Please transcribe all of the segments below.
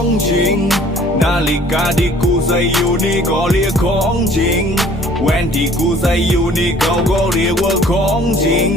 ของจริง นาฬิกาที่กูใส่อยู่นี่ก็เรียกของจริงแหวนที่กูใส่อยู่นี่เขาก็เรียกว่าของจริง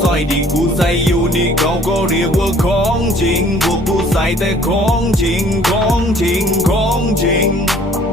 สร้อยที่กูใส่อยู่นี่เขาก็เรียกว่าของจริง พวกกูใส่แต่ของจริง ของจริง ของจริง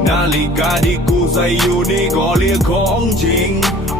นาฬิกาที่กูใส่อยู่นี่ก็เรียกของจริง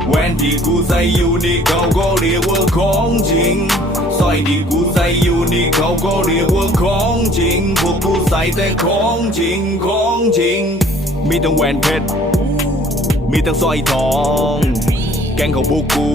แหวนที่กูใส่อยู่นี่เขาก็เรียกว่าของจริง ที่กูใส่อยู่นี่เขาก็เรียกว่าของจริง พวกกูใส่แต่ของจริงของจริง มีทั้งแหวนเพชร มีทั้งสร้อยทอง แกงของพวกกู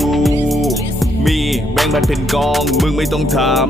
มีแบ่งค์มันเป็นกอง มึงไม่ต้องถาม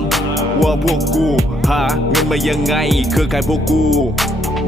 ว่าพวกกูหาเงินมายังไง เครือข่ายพวกกู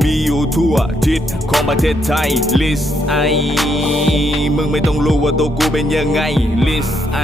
มีอยู่ทั่วทิศของประเทศไทย ลิสไอ มึงไม่ต้องรู้ว่าตัวกูเป็นยังไง ลิสไอ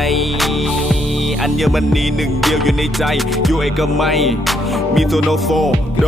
เยอรมนีหนึ่งเดียวอยู่ในใจ อยู่เอกมัยมีโซโนโฟโด